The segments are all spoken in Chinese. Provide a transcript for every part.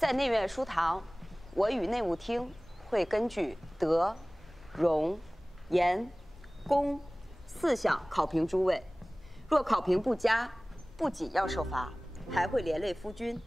在内院书堂，我与内务厅会根据德、容、言、功四项考评诸位。若考评不佳，不仅要受罚，还会连累夫君。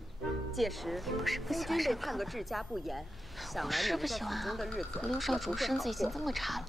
届时，夫君被判个治家不严，想来能在府中的日子刘少主身子已经这么差了，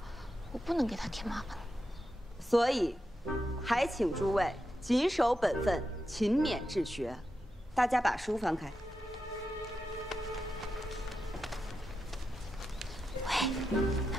我不能给他添麻烦了。所以，还请诸位谨守本分，勤勉治学。大家把书翻开。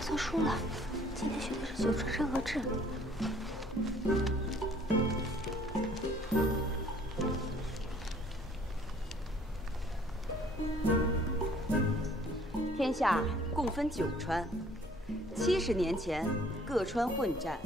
喂，来送书了。今天学的是《九川山河志》。天下共分九川，七十年前各川混战，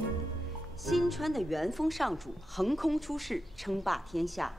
新川的元丰上主横空出世，称霸天下。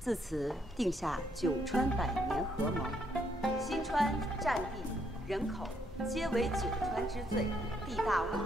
自此定下九川百年合盟，新川占地、人口皆为九川之最，地大物博，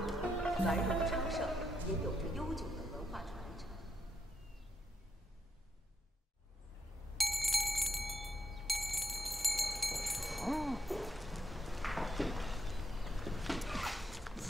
繁荣昌盛，也有着悠久的文化传承。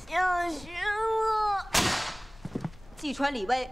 下学了。季川李威，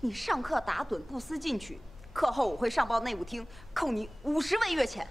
你上课打盹不思进取。课后我会上报内务厅，扣你五十位月钱。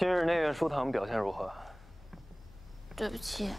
今日内院书堂表现如何？对不起，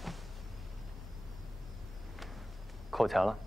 扣钱了。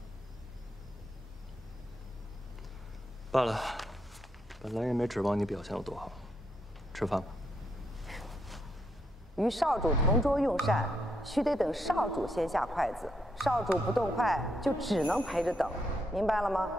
罢了。本来也没指望你表现有多好，吃饭吧。与少主同桌用膳，须得等少主先下筷子。少主不动筷，就只能陪着等，明白了吗？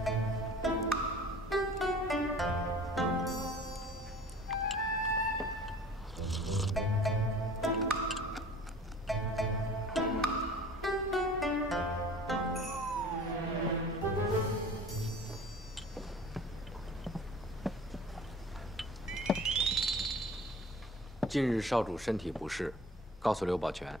近日少主身体不适，告诉刘宝全，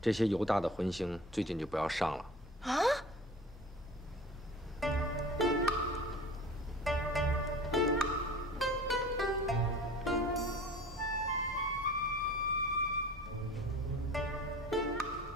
这些犹大的荤腥最近就不要上了。啊？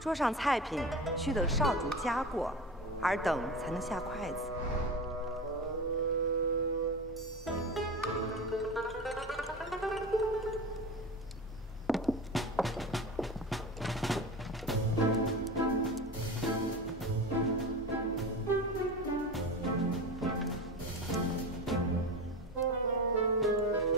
桌上菜品需等少主夹过，尔等才能下筷子。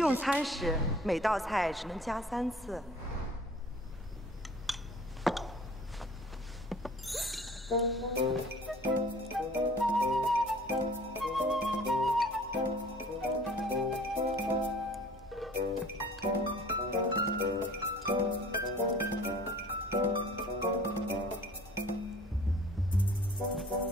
用餐时，每道菜只能加三次。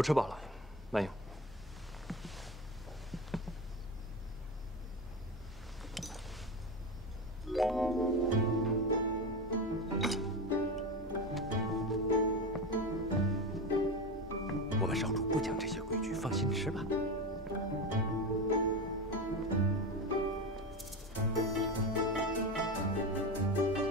我吃饱了，慢用。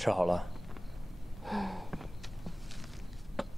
吃好了。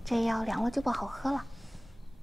这药凉了就不好喝了。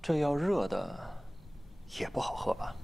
这药热的也不好喝吧？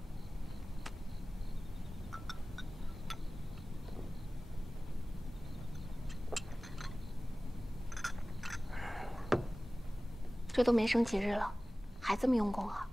这都没剩几日了，还这么用功啊？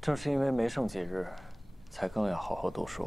正是因为没剩几日，才更要好好读书。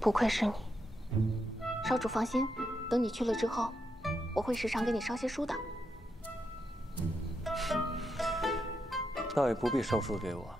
不愧是你，少主放心，等你去了之后，我会时常给你烧些书的。倒也不必烧书给我，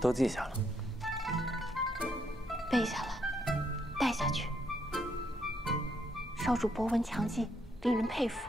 都记下了。背下来，带下去。少主博闻强记，令人佩服。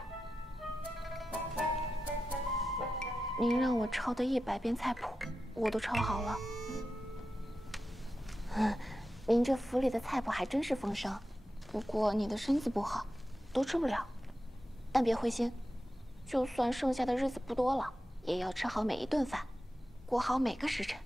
您让我抄的一百遍菜谱，我都抄好了。嗯，您这府里的菜谱还真是丰盛，不过你的身子不好，都吃不了。但别灰心，就算剩下的日子不多了，也要吃好每一顿饭，过好每个时辰。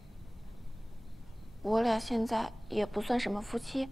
我俩现在也不算什么夫妻，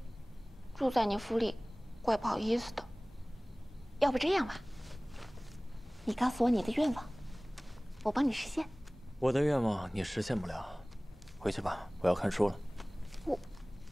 住在你府里，怪不好意思的。要不这样吧，你告诉我你的愿望。我帮你实现。我的愿望你实现不了，回去吧，我要看书了。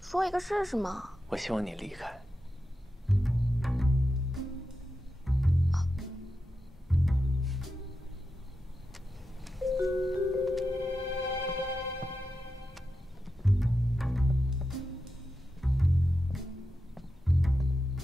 我，说一个试试嘛。我希望你离开。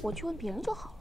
我去问别人就好了。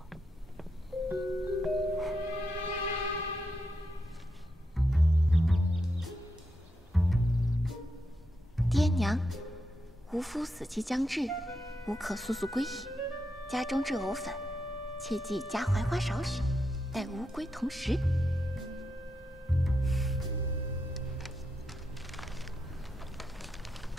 吾夫死期将至，吾可速速归矣。家中置藕粉，切记加槐花少许，待吾归同食。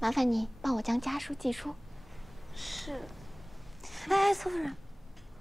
麻烦你帮我将家书寄出。是。哎，苏夫人，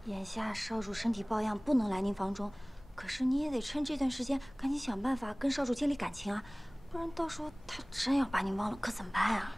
眼下少主身体抱恙，不能来您房中，可是你也得趁这段时间赶紧想办法跟少主建立感情啊，不然到时候他真要把你忘了，可怎么办啊？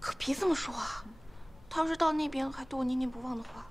可别这么说啊！他要是到那边还对我念念不忘的话，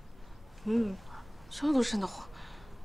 嗯，伤都瘆得慌。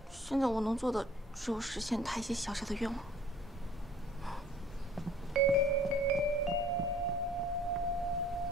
现在我能做的只有实现他一些小小的愿望。